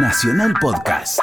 Nacional Podcast.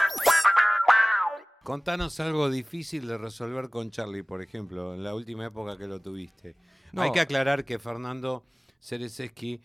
Contanos algo difícil de resolver con Charlie, por ejemplo, en la última época que lo tuviste. No. Hay que aclarar que Fernando Cerezeski,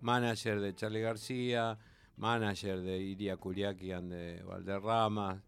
manager de Charlie García, manager de Iria Kuriakian de Valderrama,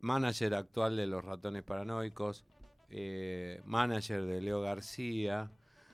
manager actual de Los Ratones Paranoicos, eh, manager de Leo García,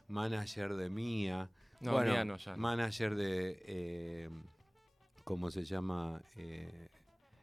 manager de Mía, No, bueno, Mía no, ya no. manager de, eh, ¿cómo se llama? Eh,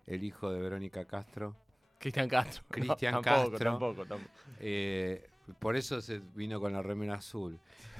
el hijo de Verónica Castro. Cristian Castro. Cristian tampoco, Castro. Tampoco, tampoco. Eh, por eso se vino con la remera azul.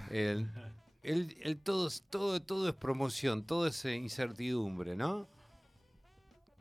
El, el- el todo, es- todo, todo es promoción, todo es eh, incertidumbre, ¿no?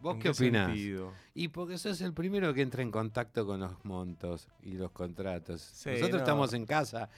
¿Vos ¿En qué opinás? sentido? Y porque sos el primero que entra en contacto con los montos y los contratos. Sí, Nosotros no. estamos en casa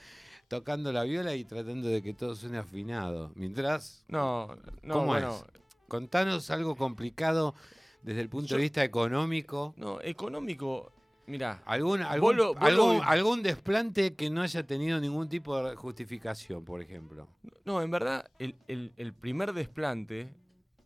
tocando la viola y tratando de que todo suene afinado. Mientras, No, no, ¿Cómo bueno. es? Contanos algo complicado desde el punto de vista económico. No, económico, mira, ¿Algún, algún, lo- algún, lo- algún desplante que no haya tenido ningún tipo de justificación, por ejemplo? no, en verdad, el, el- el primer desplante,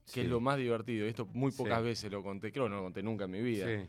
que Sí. es lo más divertido, esto muy pocas Sí. veces lo conté, creo que no lo conté nunca en mi vida. Sí.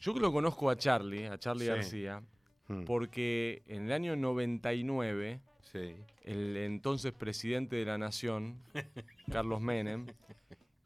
Yo que lo conozco a Charlie, a Charlie. García, Mm, porque en el año 99, sí. el entonces presidente de la nación, Carlos Menem,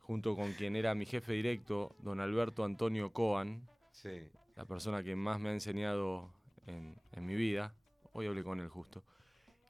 junto con quien era mi jefe directo, don Alberto Antonio Coan, Sí. la persona que más me ha enseñado en, en mi vida. Hoy hablé con él justo.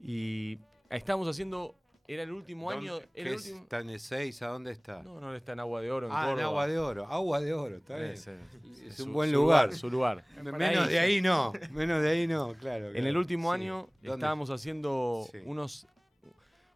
Y estábamos haciendo, era el último año. ¿Dónde- Era qué el es? último, ¿Está en E6? ¿A dónde está? no, no, está en Agua de Oro, en ah, en. Agua de Oro. Agua de Oro, está bien. Es, Es su- un buen su lugar. Su lugar. Menos ahí. de ahí no, menos de ahí no, claro. En claro. el último Sí. año ¿Dónde? estábamos haciendo Sí. unos.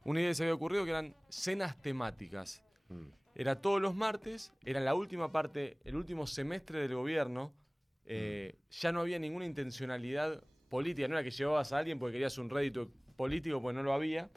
Una idea que se había ocurrido que eran cenas temáticas. Mm, Era todos los martes, era la última parte, el último semestre del gobierno. eh, Ya no había ninguna intencionalidad política, no era que llevabas a alguien porque querías un rédito político, pues no lo había.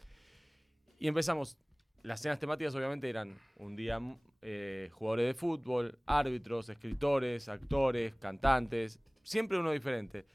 Y empezamos. Las cenas temáticas, obviamente, eran un día eh, jugadores de fútbol, árbitros, escritores, actores, cantantes, siempre uno diferente.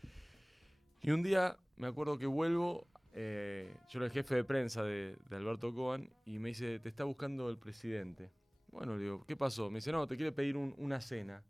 Y un día me acuerdo que vuelvo, eh, yo era el jefe de prensa de, Alberto Coan, y me dice, te está buscando el presidente. Bueno, le digo, ¿qué pasó? Me dice, no, te quiere pedir un- una cena.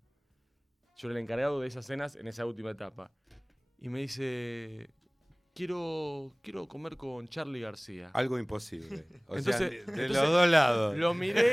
Yo era el encargado de esas cenas en esa última etapa. Y me dice, quiero, quiero comer con Charlie García. Algo imposible. O sea, Entonces- de, de entonces, los dos lados. Lo miré,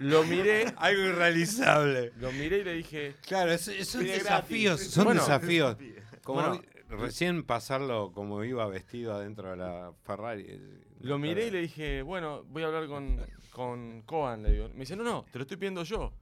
lo miré, Algo irrealizable. lo miré y le dije, Claro, es- es- son desafíos, gratis. son Bueno. desafíos. Como Bueno. vi- recién pasarlo como iba vestido adentro de la Ferrari. eh, Lo miré y le dije, bueno, voy a hablar con, con Coan, le digo. Me dice, no, no, te lo estoy pidiendo yo.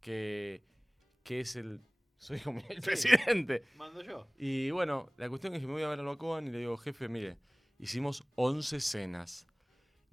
Que, que es el. Soy como el presidente. Mando yo. Y bueno, la cuestión es que me voy a ver a Coan y le digo, jefe, mire, hicimos 11 cenas.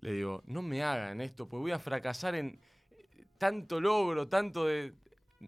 Le digo, no me hagan esto, pues voy a fracasar en eh, tanto logro, tanto de.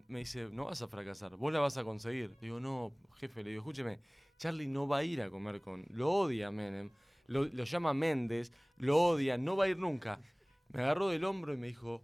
Me dice, no vas a fracasar, vos la vas a conseguir. Le digo, no, jefe, le digo, escúcheme, Charlie no va a ir a comer con. Lo odia Menem, lo, lo llama Méndez, lo odia, no va a ir nunca. Me agarró del hombro y me dijo,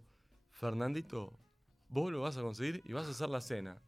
Fernandito, vos lo vas a conseguir y vas a hacer la cena.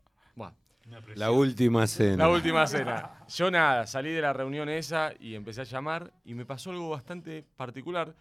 La última cena. la última cena. Yo nada, salí de la reunión esa y empecé a llamar y me pasó algo bastante particular,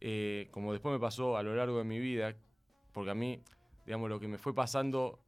eh, como después me pasó a lo largo de mi vida, porque a mí, digamos, lo que me fue pasando,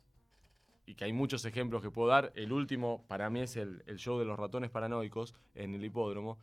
y que hay muchos ejemplos que puedo dar, el último para mí es el, el show de los ratones paranoicos en el hipódromo,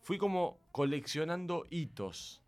fui como coleccionando hitos,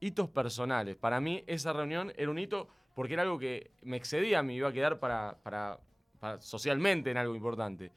hitos personales. Para mí esa reunión era un hito porque era algo que me excedía, me iba a quedar para, para, para socialmente en algo importante.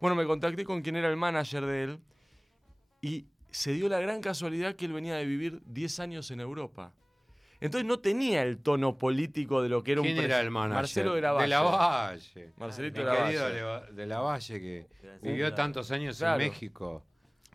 Bueno, me contacté con quien era el manager de él y se dio la gran casualidad que él venía de vivir 10 años en Europa. Entonces no tenía el tono político de lo que era ¿Quién un era el manager? Marcelo de la Valle. De la Valle. Marcelito Mi de la Valle. De la Valle que vivió tantos años Claro. en México.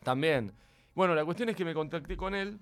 También. Bueno, la cuestión es que me contacté con él.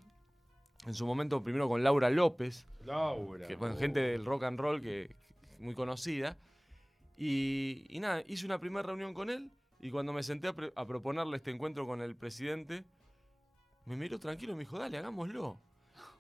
En su momento, primero con Laura López, Laura. que bueno, gente del rock and roll que, que muy conocida. Y, y nada, hice una primera reunión con él y cuando me senté a, a proponerle este encuentro con el presidente, me miró tranquilo y me dijo, dale, hagámoslo.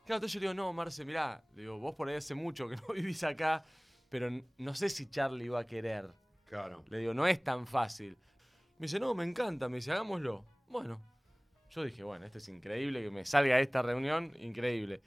Claro, entonces yo le digo, no, Marce, mirá, le digo, vos por ahí hace mucho que no vivís acá, pero no sé si Charlie va a querer. Claro. Le digo, no es tan fácil. Me dice, no, me encanta, me dice, hagámoslo. Bueno, yo dije, bueno, esto es increíble, que me salga esta reunión, increíble.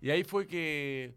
Y ahí fue que,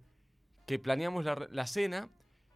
que planeamos la, la cena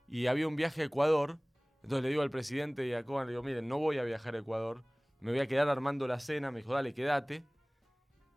y había un viaje a Ecuador. Entonces le digo al presidente y a Coban, le digo, miren, no voy a viajar a Ecuador, me voy a quedar armando la cena. Me dijo, dale, quédate.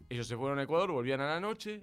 Ellos se fueron a Ecuador, volvían a la noche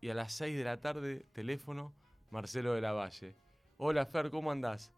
y a las 6 de la tarde, teléfono, Marcelo de la Valle. Hola Fer, ¿cómo andás?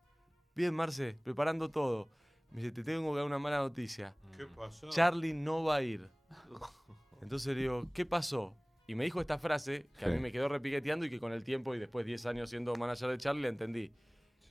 Bien, Marce, preparando todo. Me dice, te tengo que dar una mala noticia. ¿Qué pasó? Charlie no va a ir. Entonces le digo, ¿qué pasó? Y me dijo esta frase que a mí me quedó repiqueteando y que con el tiempo y después 10 años siendo manager de Charlie la entendí.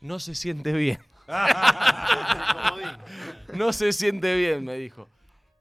No se siente bien. no se siente bien, me dijo.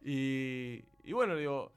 Y, y bueno, le digo,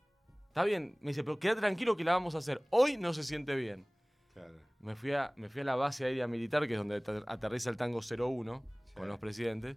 está bien. Me dice, pero queda tranquilo que la vamos a hacer. Hoy no se siente bien. Claro. Me fui a, me fui a la base aérea militar, que es donde ater- aterriza el tango 01 con Sí. los presidentes,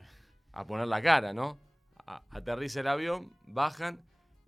a poner la cara, ¿no? A- aterriza el avión, bajan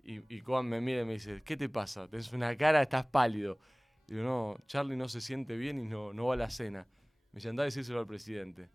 y, y Coan me mira y me dice, ¿qué te pasa? Tienes una cara, estás pálido. Digo, no, Charlie no se siente bien y no, no va a la cena. Me dice, andá a decírselo al presidente.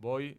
Voy,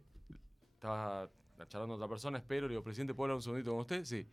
estaba charlando con otra persona, espero, le digo, presidente, ¿puedo hablar un segundito con usted? Sí. Le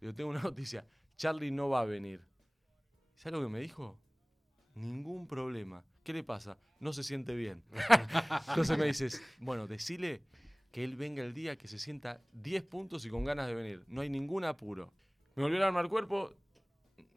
digo, tengo una noticia, Charlie no va a venir. ¿Sabes lo que me dijo? Ningún problema. ¿Qué le pasa? No se siente bien. Entonces me dices, bueno, decile que él venga el día que se sienta 10 puntos y con ganas de venir. No hay ningún apuro. Me volvió a armar cuerpo,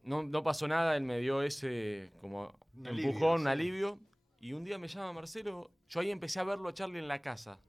no, no pasó nada, él me dio ese como Un empujón, alivio, un sí. alivio. Y un día me llama Marcelo, yo ahí empecé a verlo a Charlie en la casa.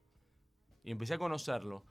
Y empecé a conocerlo.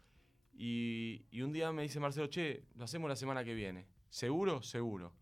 Y, y un día me dice Marcelo, che, lo hacemos la semana que viene. ¿Seguro? Seguro.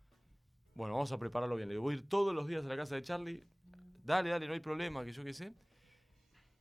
Bueno, vamos a prepararlo bien. Le digo, voy a ir todos los días a la casa de Charlie. Dale, dale, no hay problema, que yo qué sé.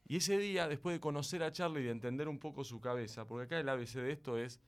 Y ese día, después de conocer a Charlie y de entender un poco su cabeza, porque acá el ABC de esto es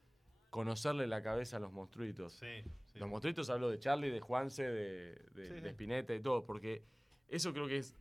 conocerle la cabeza a los monstruitos. Sí, sí. Los monstruitos hablo de Charlie, de Juanse, de, de, Sí, de. Spinetta y todo, porque eso creo que es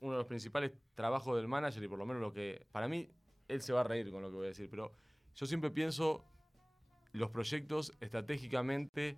uno de los principales trabajos del manager y por lo menos lo que, para mí, él se va a reír con lo que voy a decir, pero yo siempre pienso los proyectos estratégicamente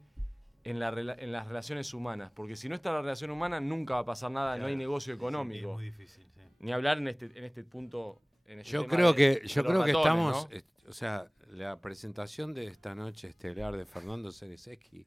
en, la en las relaciones humanas, porque si no está la relación humana nunca va a pasar nada, no hay negocio económico. Es muy difícil, sí. Ni hablar en este, en este punto. En este Yo creo de- que, de yo creo que estamos, ¿no? eh, o sea, la presentación de esta noche estelar de Fernando Cereseski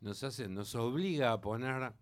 nos hace, nos obliga a poner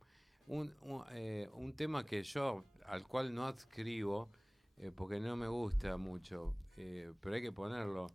un, un, eh, un tema que yo, al cual no adscribo, eh, porque no me gusta mucho, eh, pero hay que ponerlo,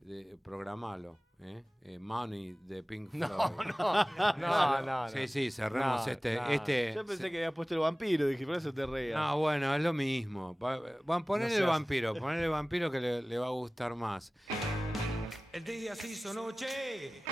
de, programarlo, ¿eh? Eh, Money de Pink Floyd. No, no, no, no. Sí, sí, cerremos No, este, no. este. Yo pensé que había puesto el vampiro, dije, por eso te reías. No, bueno, es lo mismo. Va- Van, poner No el seas- vampiro, poner el vampiro que le, le va a gustar más. El día se hizo noche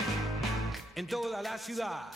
en toda la ciudad.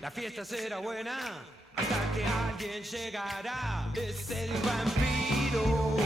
La fiesta será buena hasta que alguien llegará. Es el vampiro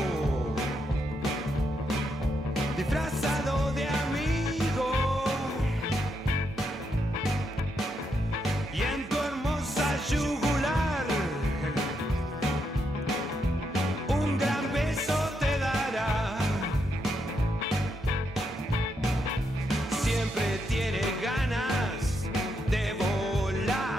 disfrazado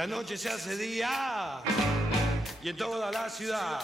La noche se hace día y en toda la ciudad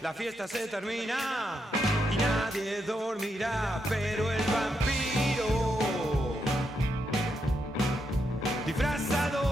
la fiesta se termina y nadie dormirá, pero el vampiro disfrazado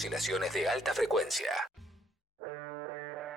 oscilaciones de alta frecuencia.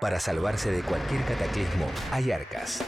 Para salvarse de cualquier cataclismo, hay arcas.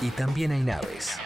Y también hay naves.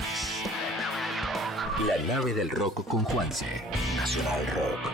La nave del rock con Juanse. Nacional Rock.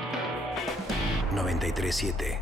937.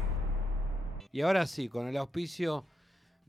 Y ahora sí, con el auspicio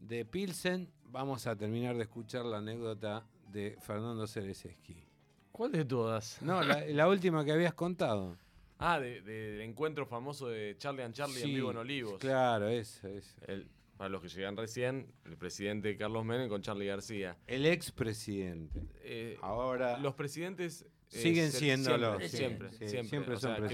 de Pilsen, vamos a terminar de escuchar la anécdota de Fernando Cereseski. ¿Cuál de todas? No, la, la última que habías contado. Ah, de- de- del encuentro famoso de Charlie and Charlie en Sí, vivo en Olivos. Claro, eso, eso. El- para los que llegan recién, el presidente Carlos Menem con Charlie García. El expresidente. Eh, Ahora. los presidentes eh, Siguen siéndolo, Siempre, sí, siempre, sí, siempre. siempre O son sea, presidentes.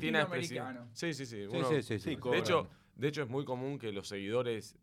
Cristina es presidente. americano. Sí, sí, sí. Sí, uno- sí, sí, sí. Sí, de, hecho, de hecho, es muy común que los seguidores.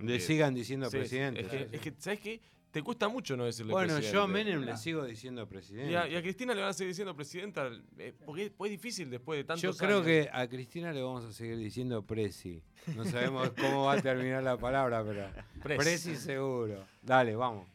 Le eh, sigan diciendo sí, presidente. Es que, es que, ¿sabes qué? Te cuesta mucho no decirle bueno, presidente. yo a Menem le sigo diciendo presidente. Y a, y a Cristina le van a seguir diciendo presidenta, eh, porque es, es difícil después de tantos Yo creo años. que a Cristina le vamos a seguir diciendo presi. No sabemos cómo va a terminar la palabra, pero Pres. presi seguro. Dale, vamos.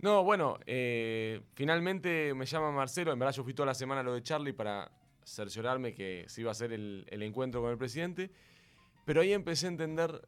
No, bueno, eh, finalmente me llama Marcelo. En verdad, yo fui toda la semana a lo de Charlie para cerciorarme que se iba a hacer el, el encuentro con el presidente. Pero ahí empecé a entender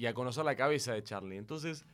y a conocer la cabeza de Charlie. Entonces,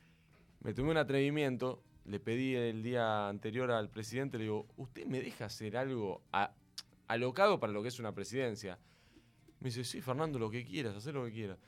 me tomé un atrevimiento. Le pedí el día anterior al presidente, le digo, ¿usted me deja hacer algo a- alocado para lo que es una presidencia? Me dice, sí, Fernando, lo que quieras, hacer lo que quieras.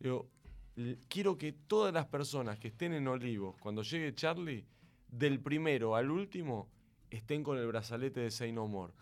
Le digo, "L- quiero que todas las personas que estén en Olivos, cuando llegue Charlie, del primero al último, estén con el brazalete de Say No More.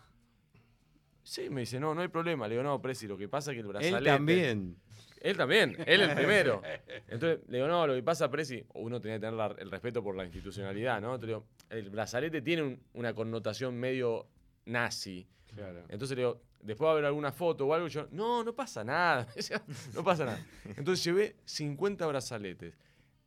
Sí, me dice, no, no hay problema. Le digo, no, Presi, lo que pasa es que el brazalete... Él también. Él también, él el primero. Entonces le digo, no, lo que pasa, Presi, uno tenía que tener la- el respeto por la institucionalidad, ¿no? Entonces, digo, el brazalete tiene un- una connotación medio nazi. Claro. Entonces le digo, después va a haber alguna foto o algo, y yo, no, no pasa nada. No pasa nada. Entonces llevé 50 brazaletes.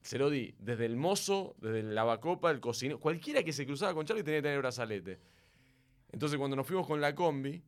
Se lo di desde el mozo, desde el lavacopa, el cocinero, cualquiera que se cruzaba con Charlie tenía que tener brazalete. Entonces cuando nos fuimos con la combi,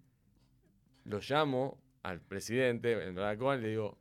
lo llamo al presidente en la y le digo,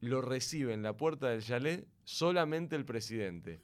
lo recibe en la puerta del chalet solamente el presidente.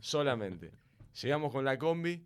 solamente. Llegamos con la combi,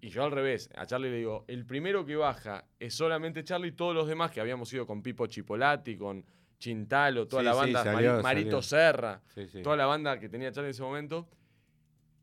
y yo al revés, a Charlie le digo, el primero que baja es solamente Charlie, todos los demás que habíamos ido con Pipo Chipolati, con Chintalo, toda Sí, la sí, banda, salió, Marito salió. Serra, Sí, toda la banda que tenía Charlie en ese momento,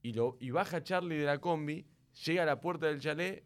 y, lo, y baja Charlie de la combi, llega a la puerta del chalet,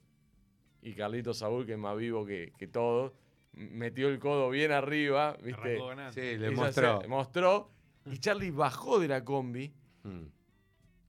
y Carlito Saúl, que es más vivo que, que todo, metió el codo bien arriba, ¿viste? Sí, le mostró. mostró, y Charlie bajó de la combi, Mm.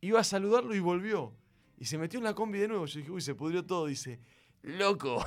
iba a saludarlo y volvió. Y se metió en la combi de nuevo. Yo dije, uy, se pudrió todo. Dice, loco,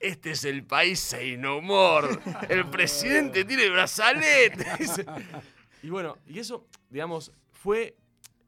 este es el país sin humor. El presidente tiene brazalete. Y bueno, y eso, digamos, fue.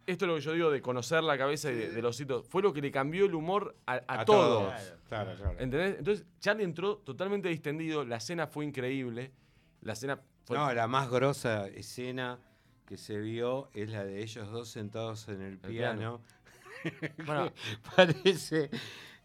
Esto es lo que yo digo de conocer la cabeza y de, de los hitos. Fue lo que le cambió el humor a, a A todos. todos. Claro, claro. ¿Entendés? Entonces, Charlie entró totalmente distendido. La cena fue increíble. La cena fue. No, la más grosa escena que se vio es la de ellos dos sentados en el piano. Bueno, Parece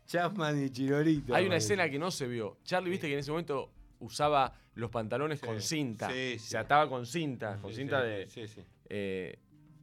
Chapman y Chirolito. Hay una parece. escena que no se vio. Charlie, viste que en ese momento usaba los pantalones Sí, con cinta. sí, sí. Se ataba con cinta, con Sí, cinta sí, de. Sí, sí. eh,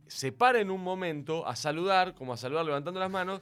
se para en un momento a saludar, como a saludar levantando las manos,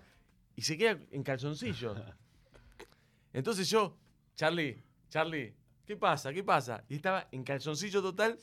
y se queda en calzoncillos. Entonces yo, Charlie, Charlie, ¿qué pasa? ¿Qué pasa? Y estaba en calzoncillo total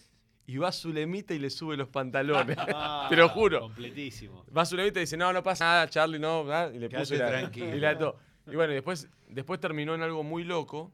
y va Zulemita y le sube los pantalones. Ah, Te lo juro. Completísimo. Va Zulemita y dice, no, no pasa nada, Charlie, no, nada", y le Quédate puso la, tranquilo. y la. Y bueno, después, después terminó en algo muy loco.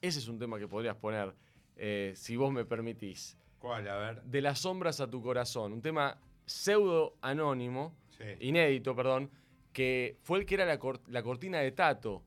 Ese es un tema que podrías poner, eh, si vos me permitís. ¿Cuál? A ver. De las sombras a tu corazón. Un tema pseudo anónimo, Sí. inédito, perdón, que fue el que era la, cor- la cortina de Tato.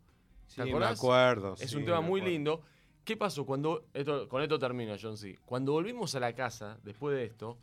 Sí, ¿Te me acordás? acuerdo. Es sí, un tema me muy lindo. ¿Qué pasó cuando, esto, con esto termino, John C. Cuando volvimos a la casa, después de esto,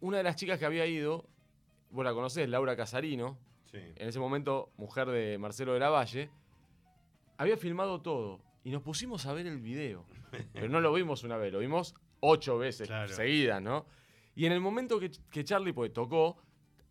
una de las chicas que había ido, vos la conocés, Laura Casarino, Sí. en ese momento mujer de Marcelo de la Valle, había filmado todo y nos pusimos a ver el video. Pero no lo vimos una vez, lo vimos ocho veces Claro. seguidas, ¿no? Y en el momento que, que Charlie pues, tocó,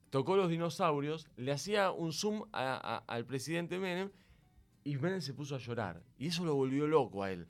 tocó los dinosaurios, le hacía un zoom a- a- al presidente Menem y Menem se puso a llorar. Y eso lo volvió loco a él.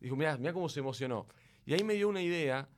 Dijo, mirá, mirá cómo se emocionó. Y ahí me dio una idea,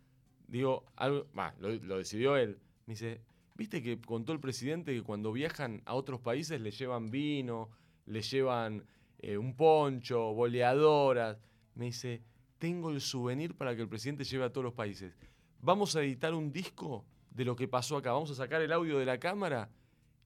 digo, algo, va, lo, lo decidió él. Me dice, ¿viste que contó el presidente que cuando viajan a otros países le llevan vino, le llevan eh, un poncho, boleadoras? Me dice, tengo el souvenir para que el presidente lleve a todos los países. Vamos a editar un disco de lo que pasó acá. Vamos a sacar el audio de la cámara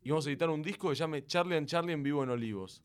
y vamos a editar un disco que se llame Charlie and Charlie en vivo en Olivos.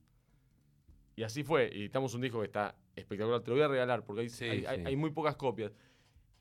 Y así fue. Editamos un disco que está espectacular. Te lo voy a regalar porque hay, Sí, hay- hay- sí. hay muy pocas copias.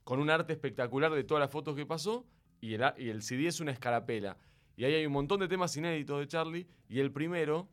Con un arte espectacular de todas las fotos que pasó y el, y el CD es una escarapela. Y ahí hay un montón de temas inéditos de Charlie. Y el primero,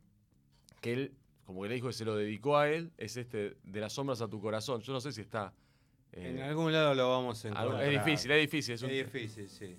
que él, como que le dijo que se lo dedicó a él, es este, De las sombras a tu corazón. Yo no sé si está... eh, En algún lado lo vamos a encontrar. es difícil, es difícil. Es Es difícil, sí.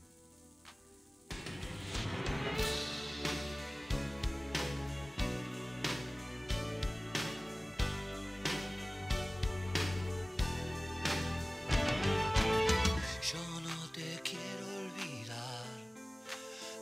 Yo no te quiero olvidar,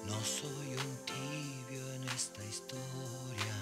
no soy un tibio en esta historia.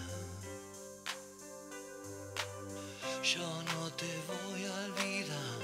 Yo no te voy a olvidar,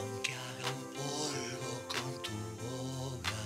aunque hagan polvo con tu boca.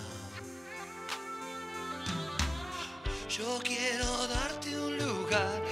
Yo quiero darte un lugar,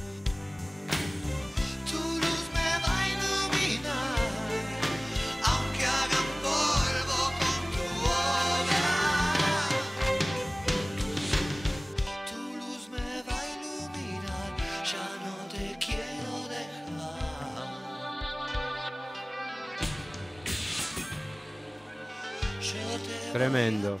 Tremendo.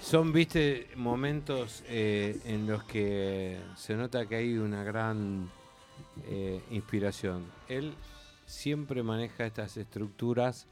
Son, viste, momentos eh, en los que se nota que hay una gran eh, inspiración. Él siempre maneja estas estructuras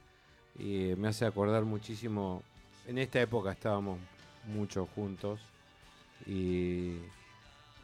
y me hace acordar muchísimo. En esta época estábamos mucho juntos y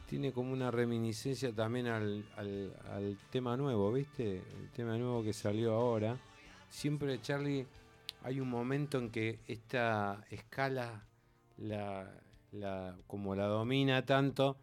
tiene como una reminiscencia también al, tema nuevo, ¿viste? El tema nuevo que salió ahora. Siempre Charlie hay un momento en que esta escala la, la- como la domina tanto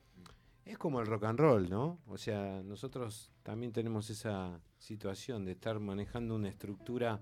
es como el rock and roll, ¿no? O sea, nosotros también tenemos esa situación de estar manejando una estructura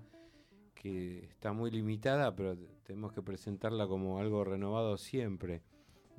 que está muy limitada, pero tenemos que presentarla como algo renovado siempre.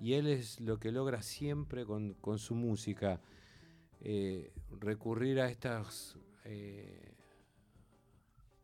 Y él es lo que logra siempre con, con su música, eh, recurrir a estas eh,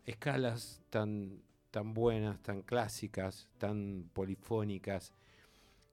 escalas tan, tan buenas, tan clásicas, tan polifónicas,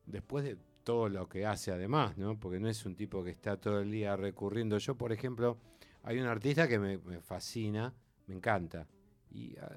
después de todo lo que hace además, ¿no? Porque no es un tipo que está todo el día recurriendo. Yo, por ejemplo, hay un artista que me, me fascina, me encanta, y a,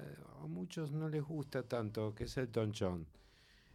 a muchos no les gusta tanto, que es Elton John.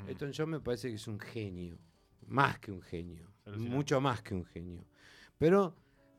Elton John me parece que es un genio, más que un genio, Alucinante. mucho más que un genio. Pero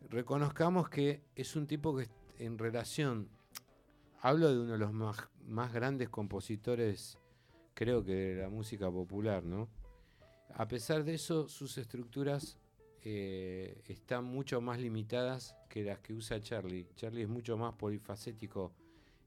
reconozcamos que es un tipo que en relación, hablo de uno de los más, más grandes compositores, creo que de la música popular, ¿no? A pesar de eso, sus estructuras eh, están mucho más limitadas que las que usa Charlie. Charlie es mucho más polifacético,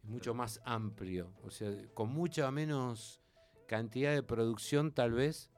mucho más amplio, o sea, con mucha menos cantidad de producción tal vez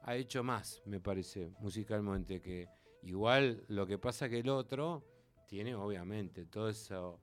ha hecho más, me parece, musicalmente, que igual lo que pasa que el otro tiene obviamente todo eso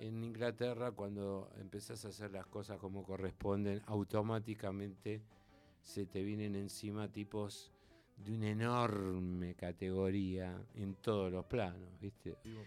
en Inglaterra cuando empezás a hacer las cosas como corresponden, automáticamente se te vienen encima tipos de una enorme categoría en todos los planos, ¿viste?